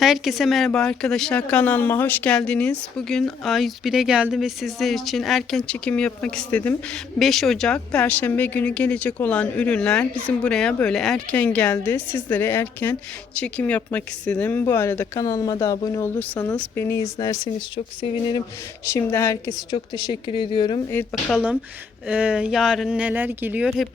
Herkese merhaba arkadaşlar kanalıma hoş geldiniz. Bugün A101'e geldim ve sizler için erken çekim yapmak istedim. 5 Ocak Perşembe günü gelecek olan ürünler bizim buraya böyle erken geldi. Sizlere erken çekim yapmak istedim. Bu arada kanalıma da abone olursanız beni izlerseniz çok sevinirim. Şimdi herkese çok teşekkür ediyorum. Evet bakalım e, yarın neler geliyor hep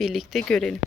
birlikte görelim.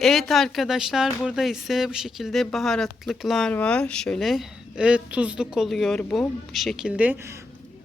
Evet arkadaşlar burada ise bu şekilde baharatlıklar var. Şöyle e, tuzluk oluyor bu. Bu şekilde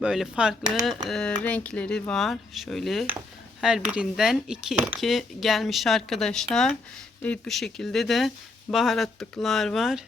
böyle farklı e, renkleri var. Şöyle her birinden 2-2 gelmiş arkadaşlar. Evet bu şekilde de baharatlıklar var.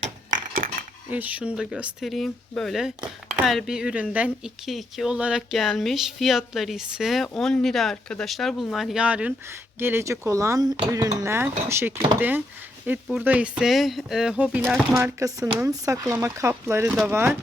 Evet şunu da göstereyim. Böyle her bir üründen 2-2 olarak gelmiş. Fiyatları ise 10 lira arkadaşlar. Bunlar yarın gelecek olan ürünler bu şekilde. Evet burada ise e, Hobiler markasının saklama kapları da var.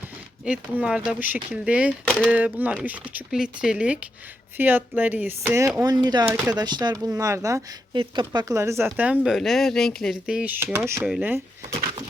Evet bunlar da bu şekilde. E, bunlar 3,5 litrelik. Fiyatları ise 10 lira arkadaşlar bunlar da. Evet kapakları zaten böyle renkleri değişiyor. Şöyle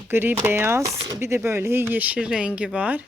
gri beyaz bir de böyle yeşil rengi var.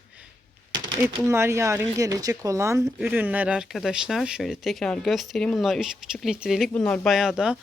Evet bunlar yarın gelecek olan ürünler arkadaşlar. Şöyle tekrar göstereyim. Bunlar 3,5 litrelik. Bunlar bayağı da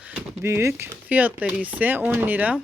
büyük. Fiyatları ise 10 lira.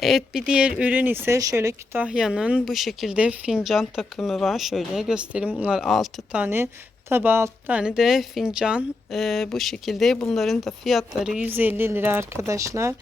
Evet bir diğer ürün ise şöyle Kütahya'nın bu şekilde fincan takımı var. Şöyle göstereyim. Bunlar 6 tane tabağı 6 tane de fincan. Ee, bu şekilde bunların da fiyatları 150 lira arkadaşlar.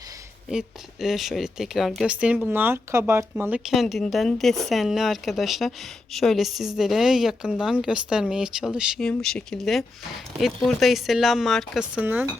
Evet e, şöyle tekrar göstereyim. Bunlar kabartmalı kendinden desenli arkadaşlar. Şöyle sizlere yakından göstermeye çalışayım bu şekilde. Evet burada ise Lam markasının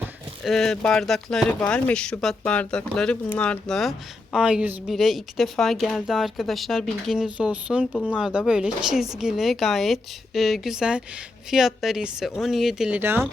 e, bardakları var. Meşrubat bardakları. Bunlar da A101'e ilk defa geldi arkadaşlar. Bilginiz olsun. Bunlar da böyle çizgili gayet e, güzel. Fiyatları ise 17 lira.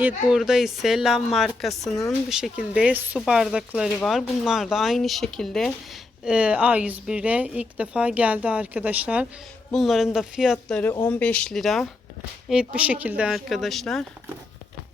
Evet burada ise Lam markasının bu şekilde su bardakları var. Bunlar da aynı şekilde e, A101'e ilk defa geldi arkadaşlar. Bunların da fiyatları 15 lira. Evet bu şekilde arkadaşlar.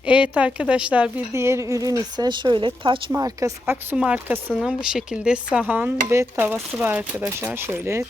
Evet arkadaşlar bir diğer ürün ise şöyle Taç markası Aksu markasının bu şekilde sahan ve tavası var arkadaşlar. Şöyle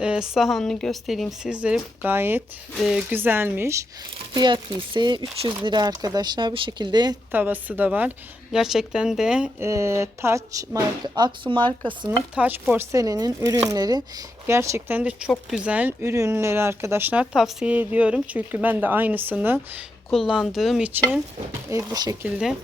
e, sahanını göstereyim sizlere gayet e, güzelmiş. Fiyatı ise 300 lira arkadaşlar. Bu şekilde tavası da var. Gerçekten de e, Taç marka Aksu markasının Taç porselenin ürünleri gerçekten de çok güzel ürünleri arkadaşlar. Tavsiye ediyorum. Çünkü ben de aynısını kullandığım için evet, bu şekilde.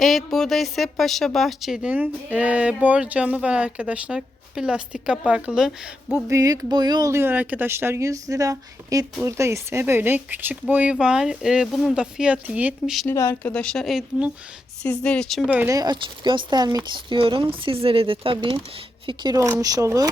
Evet burada ise Paşa Bahçeli'nin e, borcamı var arkadaşlar. Plastik kapaklı. Bu büyük boyu oluyor arkadaşlar. 100 lira. Evet burada ise böyle küçük boyu var. E, bunun da fiyatı 70 lira arkadaşlar. Evet bunu sizler için böyle açıp göstermek istiyorum. Sizlere de tabii fikir olmuş olur.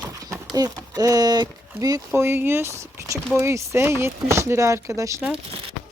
E, büyük boyu 100, küçük boyu ise 70 lira arkadaşlar.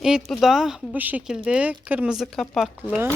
Evet bu da bu şekilde kırmızı kapaklı.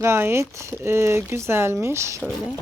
Gayet e, güzelmiş. Şöyle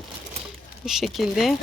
bu şekilde.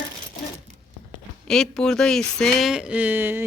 Evet burada ise e,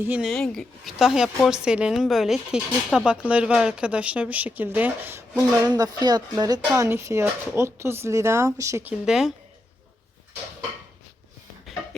yine Kütahya porselenin böyle tekli tabakları var arkadaşlar bu şekilde. Bunların da fiyatları tane fiyatı 30 lira bu şekilde.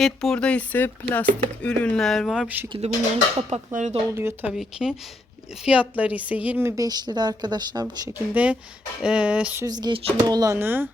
Evet burada ise plastik ürünler var bu şekilde. Bunların kapakları da oluyor tabii ki. Fiyatları ise 25 lira arkadaşlar bu şekilde e, süzgeçli olanı.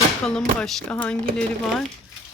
Bakalım başka hangileri var.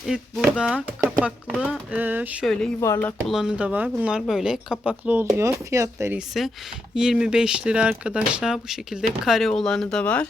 Evet burada kapaklı e, şöyle yuvarlak olanı da var. Bunlar böyle kapaklı oluyor. Fiyatları ise 25 lira arkadaşlar. Bu şekilde kare olanı da var.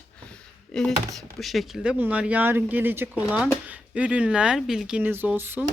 Evet bu şekilde. Bunlar yarın gelecek olan ürünler. Bilginiz olsun.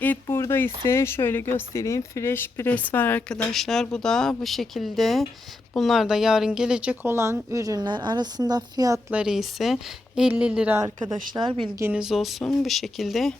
Evet burada ise şöyle göstereyim. Fresh press var arkadaşlar. Bu da bu şekilde. Bunlar da yarın gelecek olan ürünler. Arasında fiyatları ise 50 lira arkadaşlar. Bilginiz olsun bu şekilde.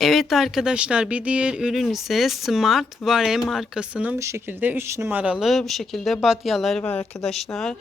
Evet arkadaşlar bir diğer ürün ise Smart Vare markasının bu şekilde 3 numaralı bu şekilde badyaları var arkadaşlar.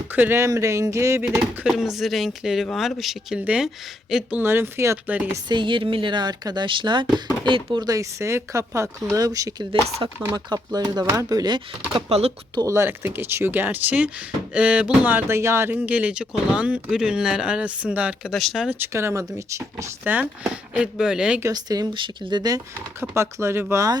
Krem rengi bir de kırmızı renkleri var bu şekilde. Evet bunların fiyatları ise 20 lira arkadaşlar. Evet burada ise kapaklı bu şekilde saklama kapları da var. Böyle kapalı kutu olarak da geçiyor gerçi. Ee, bunlar da yarın gelecek olan ürünler arasında arkadaşlar çıkaramadım iç, içten. Evet böyle göstereyim bu şekilde de kapakları var.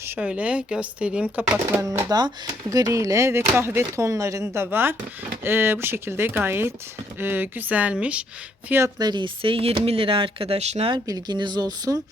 Şöyle göstereyim kapaklarını da gri ile ve kahve tonlarında var. Ee, bu şekilde gayet e, güzelmiş. Fiyatları ise 20 lira arkadaşlar bilginiz olsun.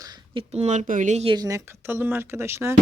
Bunları böyle yerine katalım arkadaşlar.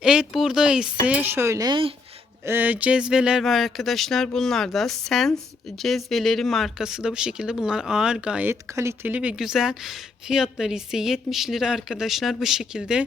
Evet burada ise şöyle e, cezveler var arkadaşlar. Bunlar da Sens cezveleri markası da bu şekilde. Bunlar ağır gayet kaliteli ve güzel. Fiyatları ise 70 lira arkadaşlar bu şekilde.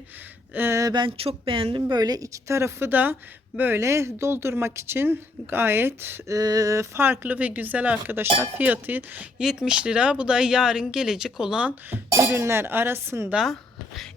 E, ben çok beğendim. Böyle iki tarafı da böyle doldurmak için gayet e, farklı ve güzel arkadaşlar. Fiyatı 70 lira. Bu da yarın gelecek olan ürünler arasında.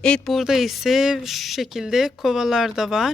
Evet burada ise şu şekilde kovalar da var.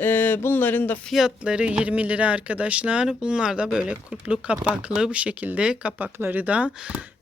Ee, bunların da fiyatları 20 lira arkadaşlar. Bunlar da böyle kurtlu kapaklı bu şekilde kapakları da.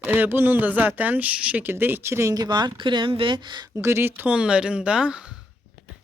Ee, bunun da zaten şu şekilde iki rengi var. Krem ve gri tonlarında.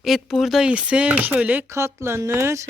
Evet burada ise şöyle katlanır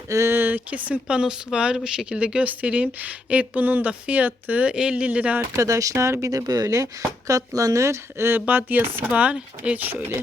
e, kesim panosu var bu şekilde göstereyim. Evet bunun da fiyatı 50 lira arkadaşlar. Bir de böyle katlanır e, badyası var. Evet şöyle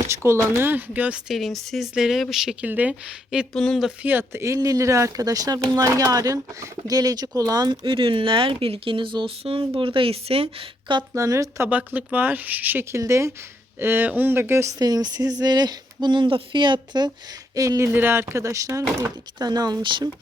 açık olanı göstereyim sizlere bu şekilde. Evet bunun da fiyatı 50 lira arkadaşlar. Bunlar yarın gelecek olan ürünler bilginiz olsun. Burada ise katlanır tabaklık var şu şekilde. Ee, onu da göstereyim sizlere. Bunun da fiyatı 50 lira arkadaşlar. Burada iki tane almışım.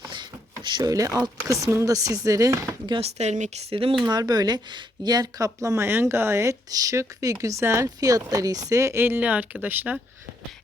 Şöyle alt kısmını da sizlere göstermek istedim. Bunlar böyle yer kaplamayan gayet şık ve güzel. Fiyatları ise 50 arkadaşlar.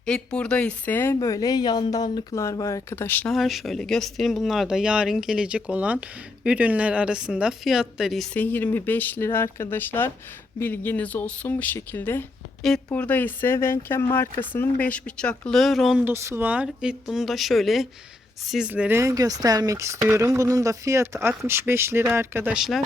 Et burada ise böyle yandanlıklar var arkadaşlar. Şöyle göstereyim. Bunlar da yarın gelecek olan ürünler arasında. Fiyatları ise 25 lira arkadaşlar. Bilginiz olsun bu şekilde. Evet burada ise Venken markasının 5 bıçaklı rondosu var. Evet bunu da şöyle sizlere göstermek istiyorum. Bunun da fiyatı 65 lira arkadaşlar.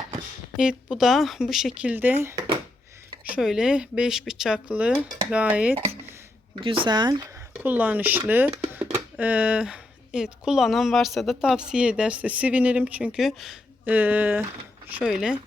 Evet bu da bu şekilde şöyle 5 bıçaklı gayet güzel kullanışlı. Ee, evet kullanan varsa da tavsiye ederse sevinirim çünkü e, şöyle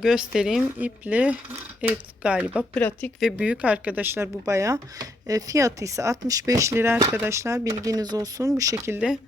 göstereyim ipli evet galiba pratik ve büyük arkadaşlar bu baya e, fiyatı ise 65 lira arkadaşlar bilginiz olsun bu şekilde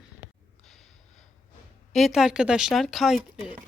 Evet arkadaşlar Kay,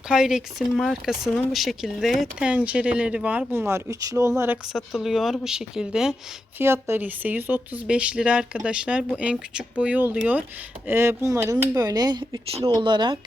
Kayrex'in markasının bu şekilde tencereleri var. Bunlar üçlü olarak satılıyor bu şekilde. Fiyatları ise 135 lira arkadaşlar. Bu en küçük boyu oluyor. Ee, bunların böyle üçlü olarak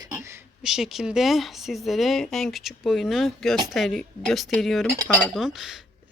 bu şekilde sizlere en küçük boyunu göster gösteriyorum. Pardon.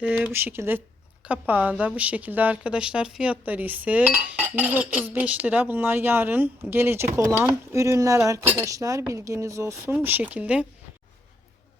Ee, bu şekilde Kapağı da bu şekilde arkadaşlar. Fiyatları ise 135 lira. Bunlar yarın gelecek olan ürünler arkadaşlar. Bilginiz olsun bu şekilde.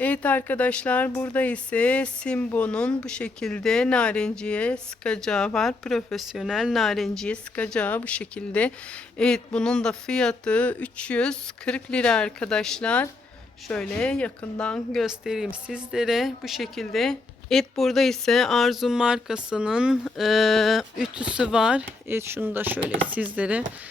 Evet arkadaşlar burada ise Simbo'nun bu şekilde narenciye sıkacağı var. Profesyonel narenciye sıkacağı bu şekilde. Evet bunun da fiyatı 340 lira arkadaşlar. Şöyle yakından göstereyim sizlere bu şekilde. Evet burada ise Arzu markasının e, ütüsü var. Evet şunu da şöyle sizlere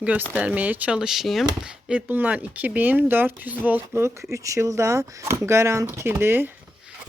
göstermeye çalışayım. Evet bunlar 2400 voltluk 3 yılda garantili.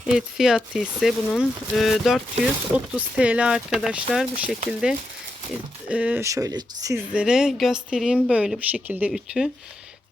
Evet fiyatı ise bunun e, 430 TL arkadaşlar bu şekilde. E, şöyle sizlere göstereyim böyle bu şekilde ütü.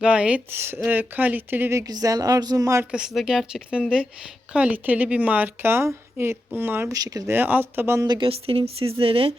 Gayet e, kaliteli ve güzel. Arzu markası da gerçekten de kaliteli bir marka. Evet bunlar bu şekilde. Alt tabanını da göstereyim sizlere.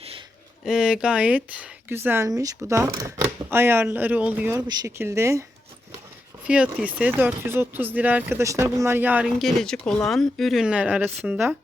E, gayet güzelmiş. Bu da ayarları oluyor bu şekilde. Fiyatı ise 430 lira arkadaşlar. Bunlar yarın gelecek olan ürünler arasında.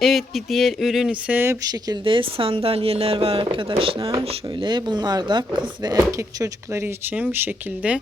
Evet bir diğer ürün ise bu şekilde sandalyeler var arkadaşlar. Şöyle bunlar da kız ve erkek çocukları için bu şekilde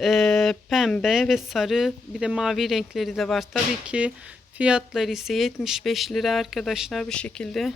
e, pembe ve sarı bir de mavi renkleri de var. Tabii ki Fiyatları ise 75 lira arkadaşlar bu şekilde.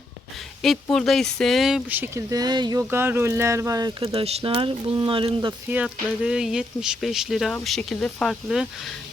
Et burada ise bu şekilde yoga roller var arkadaşlar. Bunların da fiyatları 75 lira. Bu şekilde farklı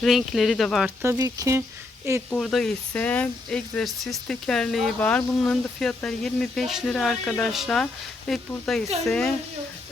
renkleri de var tabii ki. Evet burada ise egzersiz tekerleği var. Bunların da fiyatları 25 lira arkadaşlar. Evet burada ise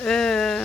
eee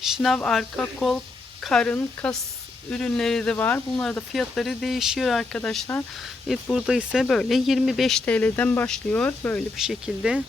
şınav arka kol karın kas ürünleri de var. Bunlar da fiyatları değişiyor arkadaşlar. Evet burada ise böyle 25 TL'den başlıyor. Böyle bir şekilde.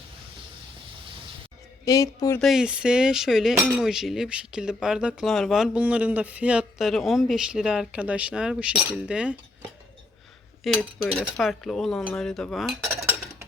Evet burada ise şöyle emojili bir şekilde bardaklar var. Bunların da fiyatları 15 lira arkadaşlar bu şekilde. Evet böyle farklı olanları da var.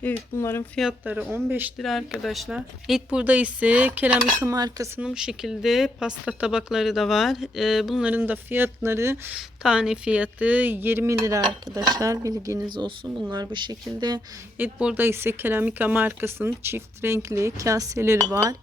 Evet bunların fiyatları 15 lira arkadaşlar. Evet burada ise keramika markasının bu şekilde pasta tabakları da var. Ee, bunların da fiyatları tane fiyatı 20 lira arkadaşlar. Bilginiz olsun. Bunlar bu şekilde. Evet burada ise keramika markasının çift renkli kaseleri var.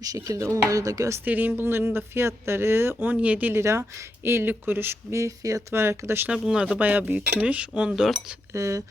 Bu şekilde onları da göstereyim. Bunların da fiyatları 17 lira 50 kuruş bir fiyat var arkadaşlar. Bunlar da bayağı büyükmüş. 14 e,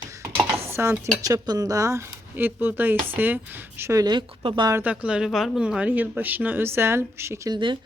santim çapında. Evet burada ise şöyle kupa bardakları var. Bunlar yılbaşına özel bu şekilde.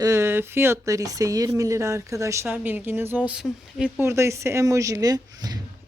E, fiyatları ise 20 lira arkadaşlar. Bilginiz olsun. Evet burada ise emojili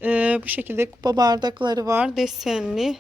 e, bu şekilde kupa bardakları var. Desenli.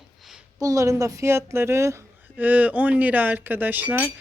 Bunların da fiyatları 10 lira arkadaşlar.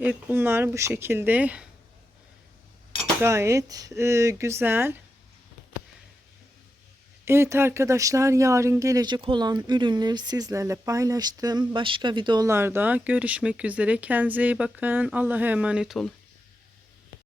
Evet bunlar bu şekilde gayet e, güzel. Evet arkadaşlar yarın gelecek olan ürünleri sizlerle paylaştım. Başka videolarda görüşmek üzere. Kendinize iyi bakın. Allah'a emanet olun.